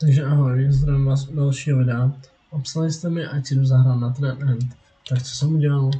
Takže ahoj, zdravím vás u dalšího videa. Obsali jste mi, ať si jdu zahrát na Trend End. Tak co jsem udělal?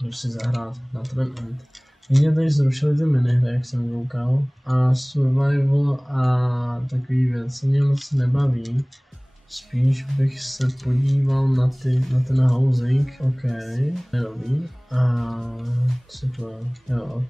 Jdu si zahrát na Trend End. Mě tady zrušili ty minihry, jak jsem koukal. A survival a takový věci mě moc nebaví. Spíš bych se podíval na, ty, na ten housing, ok, nerový. A co to je? Jo, ok.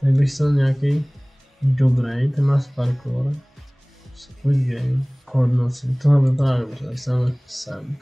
Tady bych chtěl nějaký dobrý, ten má parkour. Squid Game, koordinaci, tohle vypadá dobře, tak se sem.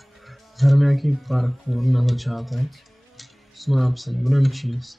Zahrám nějaký parkour na začátek. Jsme napsaný, budeme číst.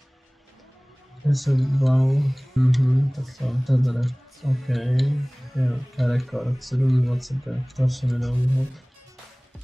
10 wow, mhm, tak to, to tady. OK, jo, to je rekord, 7.25, to si nedám hop.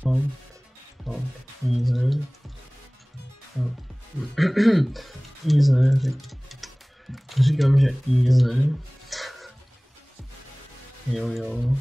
Hop, hop, easy. Easy, říkám, že easy. Jo, jo.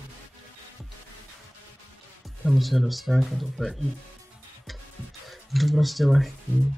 Tam musíme dostákat i. Je to prostě lehký.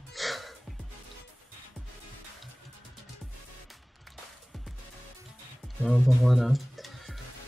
Jo, to hledá.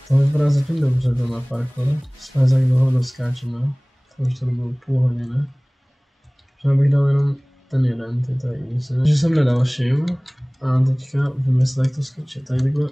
To vypadá zatím dobře, to na parkour. Jsme jak dlouho doskáčeme. To už to bylo půl hodiny. Že bych dal jenom ten jeden, ty to je easy. Takže jsem na dalším. A teďka vymyslel, jak to skočit. Tady takhle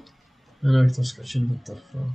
já nevím, jak to skočit do toho.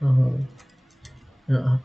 Aha. Jo.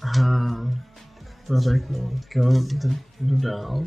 Aha. To řeknu. Tak jo, teď jdu dál.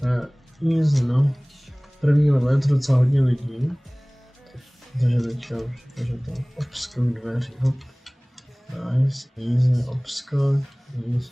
To je easy, no. První level je to docela hodně lidí. Takže teďka už takže to obskok dveří, hop. Nice, easy, obskok, easy.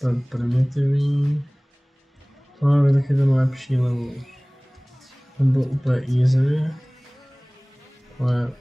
To je primitivní. Tohle je taky ten lepší level. Ten byl úplně easy. Je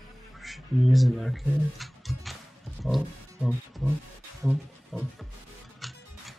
už easy nějaký. Hop, hop, hop, hop, hop.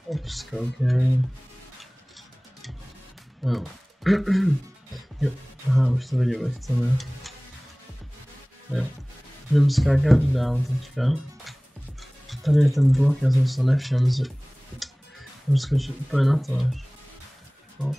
Obskokej. No. jo, aha, už to vidím, jak chceme. Jo. Jdem skákat dál teďka. Tady je ten blok, já jsem se nevšiml, že jsem skočil úplně na to až. No,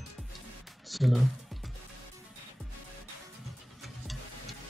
syna.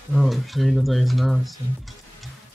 No, už někdo tady zná asi.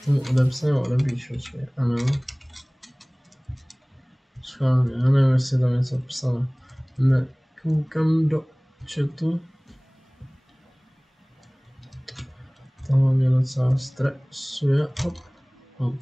Tomu odepsat nebo odepíšu, či? Ano. Schválně, já nevím, jestli tam něco psalo. Ne, koukám do chatu. Tohle mě docela stresuje. Hop, hop.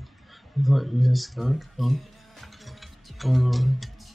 Dva easy skak, hop. Ono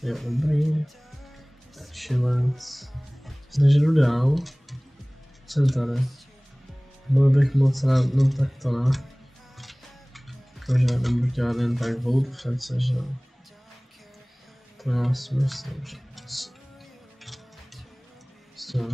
je dobrý. Chillens. Takže jdu dál. Co je tady? Byl bych moc rád, no tak to ne. Jakože nemůžu dělat jen tak vout přece, že To má smysl, že... Co?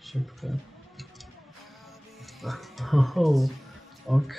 Šipka. Oh, ok.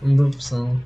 On to psal.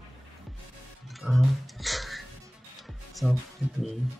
Aha docela vtipný.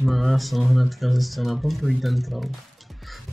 No já jsem hnedka zjistil na poprvé ten troll.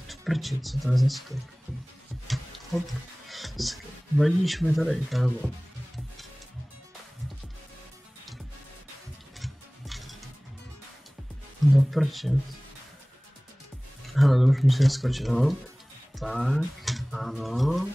Tu prči, co to je za skok? Hop. Vadíš mi tady, kámo. Do prči. Aha, to už musím skočit, hop. Tak, ano.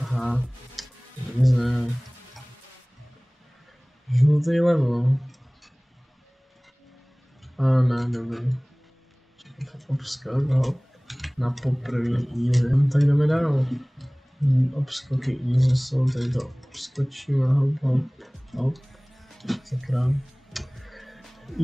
Aha. Nic ne. Žlutý level. A ne, dobrý. Obskok, hop. Na poprvý easy. Tak jdeme dál. Obskoky easy jsou, tady to obskočíme, hop, hop, hop. Sakra.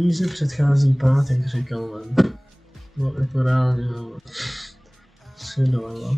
Easy předchází pát, jak říkal man. No, jako reálně, ale... Si doleva.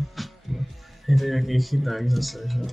No. Je to nějaký chyták zase, že jo.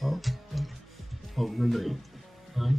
Hop, hop, hop, dobrý.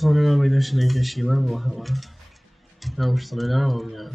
To nemá být ještě nejtěžší level, hele. Já už to nedávám nějak.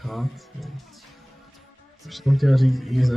Hat. Už jsem chtěl říct easy.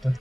tak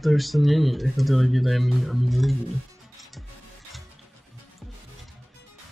to už se mění, jako ty lidi tady méně a méně lidí.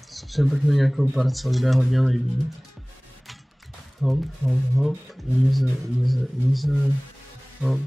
Zkusím pak na nějakou parcel, kde hodně lidí. Hop, hop, hop, easy, easy, easy. Hop,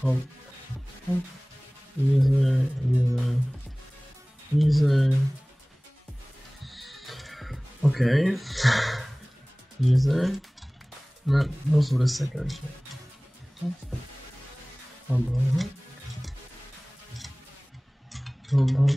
hop, Easy, easy, easy. OK. Easy. Ne, no bude sekat ještě. Hop, hop, hop. Hop, hop,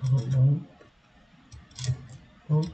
hop, hop. Hop,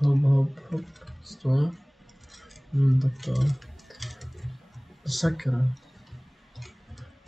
hop, hop, hop. Stoja. Hmm, tak to.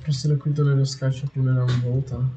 Prostě dokud to nedoskáče, tu nedám volta.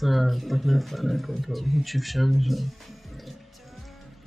To je tak nefér, jako pro vůči všem, že...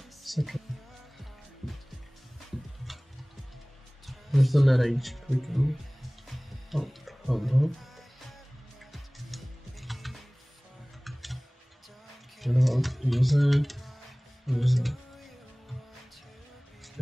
Sakra. Můžu to nerage kliknout. Hop, hop, hop. Hop, user, user.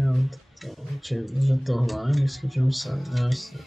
Jo, to, či, že tohle, vyskočím sem, jasně.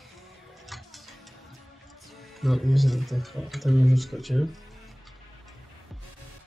No, user takhle, ten můžu skočit.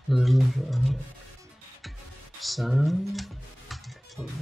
No, nemůžu, aha. Sem.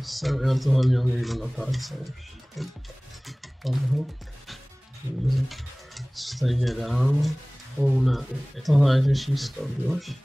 Sem, já tohle měl někdo na párce už. Hop, hop. User. Co tady jde dál? Oh, ne, tohle je těžší skok už.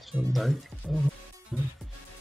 Třeba tak. Aha.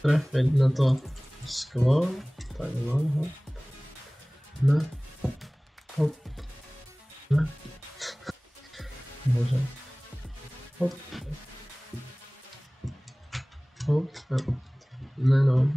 Trefit na to sklo. Takhle, hop. Ne. Hop. Ne. Bože. Hop. Hop. Ne. No.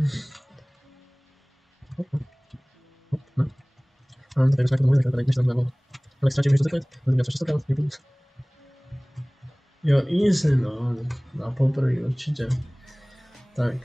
Hop. Hop. Ne. A on tady tak to může tady než tam nebo. Ale ztratím, to takhle. Budu měl přečíst to Jo, easy no. Na poprvé určitě. Tak.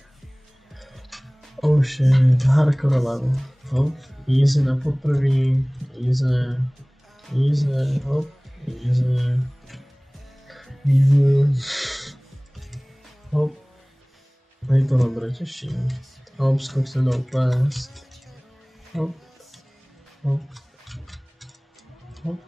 Oh shit, hardcore level. Hop, easy na poprvé, easy, easy, hop, easy, easy, hop. Tady tohle bude těžší. Hop, skok se do pest. Hop, hop, hop,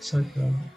sakra.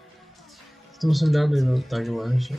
To musím dát do takhle, že?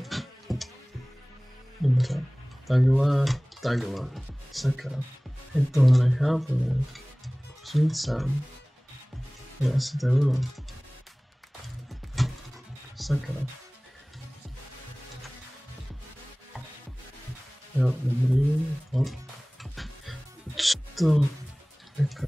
Dobře. Takhle, takhle. Sakra. Já tohle nechápu, ne? Musím jít sám. Jo, asi to je ono. Sakra. Jo, dobrý. To? Jako...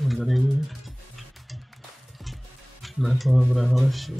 Dobrý. Ne, tohle bude horší.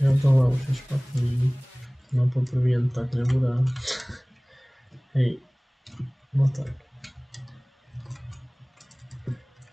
Jo, tohle už je špatný. No poprvé jen tak nebude. Hej. No tak.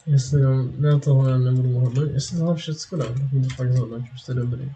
Jestli dám, ne tohle nebudu hodnotit, jestli tohle všecko dám, tak mi to fakt zhodnoť, už to je dobrý.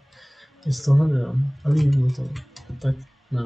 Jestli tohle nedám a líbí to, tak ne.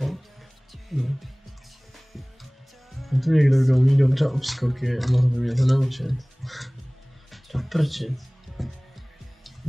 No. no. Je tu někdo, kdo umí dobře obskoky a mohl by mě to naučit. To prčit.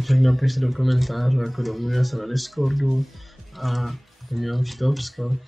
Však napište do komentářů, jako domluvíme se na Discordu a to mě naučíte obskok.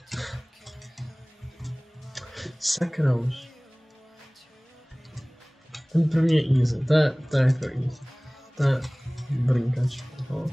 Sakra už. Ten první je easy, to je, to je jako easy. To je brnkač. Hop.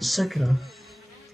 Sakra.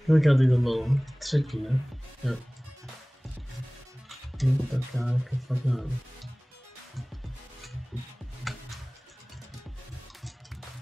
Kolikátý to bylo? Třetí, ne? Jo. No, tak já jako fakt nevím.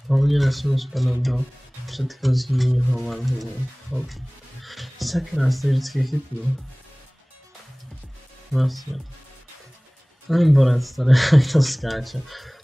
Hlavně nesmím spadnout do předchozího levelu. Hop. Sakra, jste vždycky chytnu. Vlastně. Nevím borec tady, jak to skáče.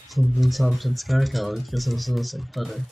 Jsem docela předskákal, teďka jsem se zase tady.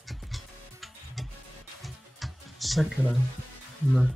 Sakra. Ne.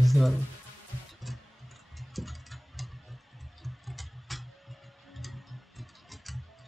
Zdar.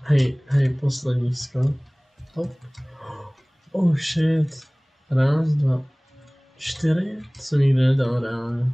Hej, hej, poslední skok. Hop. Oh shit. Raz, dva, čtyři? To jsem nikdy nedal reálně.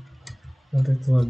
No tak tohle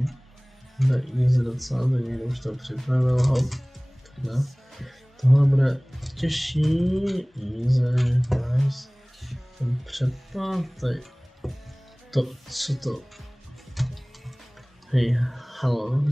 bude easy docela, to někdo už to připravil, hop. No. Tohle bude těžší, easy, nice. Ten předpad, tady. To, co to? Hej, halo.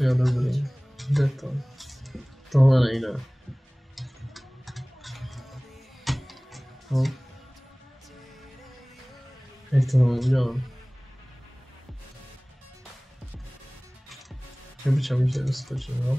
Jo, dobrý. Jde to. Tohle nejde. No. Jak to mám udělat? Nebo čemu může vyskočit, no?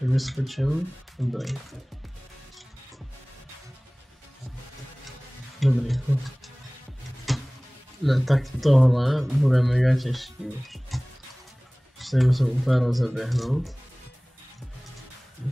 Že vyskočil. Dobrý. Dobrý. Ne, tak tohle bude mega těžký už. Se musím úplně rozeběhnout.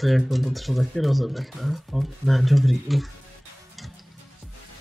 To je jako potřeba taky rozeběh, ne? Hop. Ne, dobrý, uf.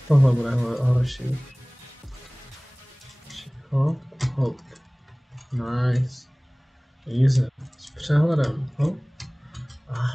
Tohle bude horší. Hop, hop. Nice. Easy. S přehledem, hop. Ah.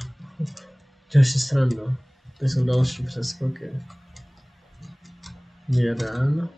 Další srandu. Ty jsou další přeskoky. Jeden.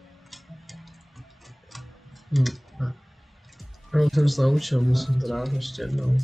Hm. Já jsem se naučil, musím to dát ještě jednou.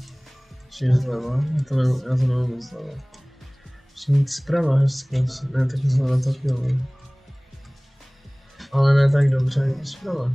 Čiže zleva, já to, ne, já to nemám zleva. Musím mít zprava hezky, ne, tak zleva to chvíli. Ale ne tak dobře, jako zprava.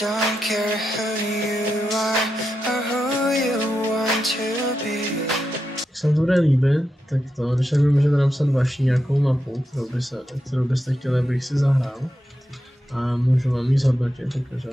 Don't care who you are or who you want to be. Jak se vám to bude líbit, tak to, když tak mi můžete napsat vaši nějakou mapu, kterou, by se, kterou byste chtěli, abych si zahrál a můžu vám ji zhodnotit, takže.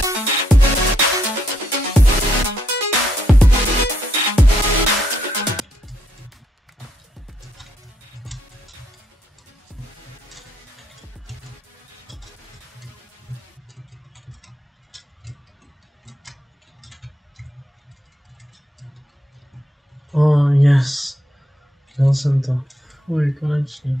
Jsem to. Uj, konečně.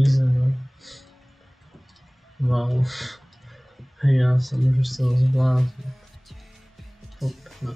Easy, no. Wow. Já se můžu z toho zbláznit. Hop, ne.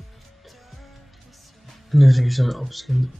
Neřík, že neobským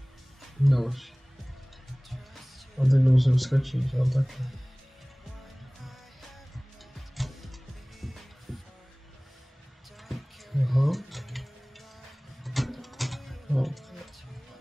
další. A teď musím skočit, jo, takhle. Aha. No.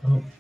No.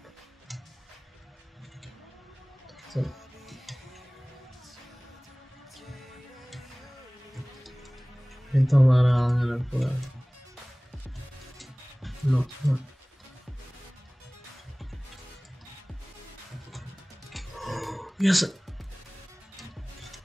Tohle reálně nepůjde. No, no. Já jsem...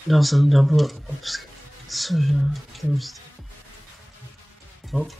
Dal jsem double obsk... Cože? To je Hop.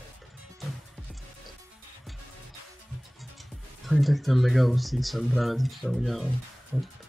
Ani tak ten mega hustý jsem právě teďka udělal. Hop.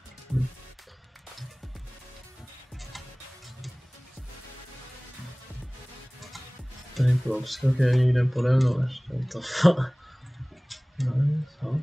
Obskok je někde pode mnou ještě. To nice, hop.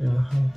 Jaha.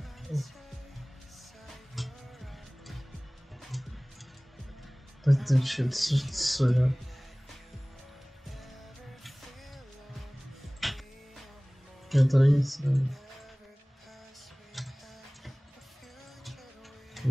Tak teď je co, co? Já není nic, nevím.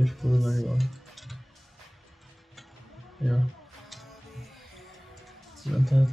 Už půjdu na Jo. No to je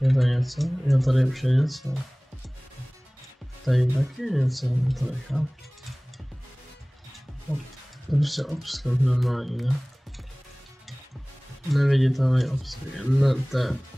Je tady něco? Je tady už něco. Tady taky něco, to nechápu. To je prostě obskok normální, ne? Neviditelný obskok, no to je...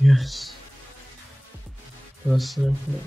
Yes. To asi nepůjde.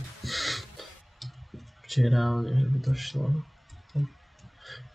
Či reálně, že by to šlo.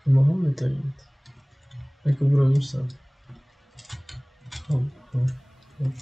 Mohlo by to jít. Jako budu muset. Hop, hop, hop.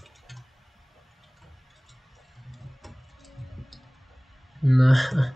Ne.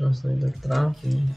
Nás tady tak trápí.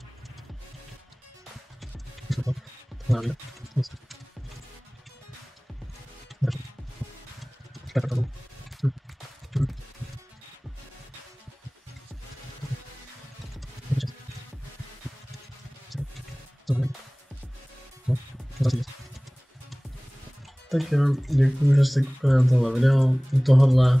Tak jo, děkuji, že jste koukali na tohle video. U tohohle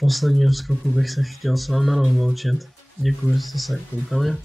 posledního skoku bych se chtěl s váma rozloučit. Děkuji, že jste se koukali.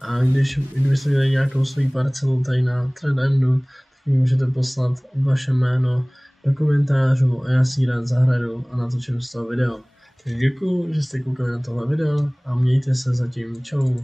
A když, kdybyste měli nějakou svoji parcelu tady na Trendendu, tak mi můžete poslat vaše jméno do komentářů a já si ji rád zahraju a natočím z toho video. Takže děkuji, že jste koukali na tohle video a mějte se zatím. Čau.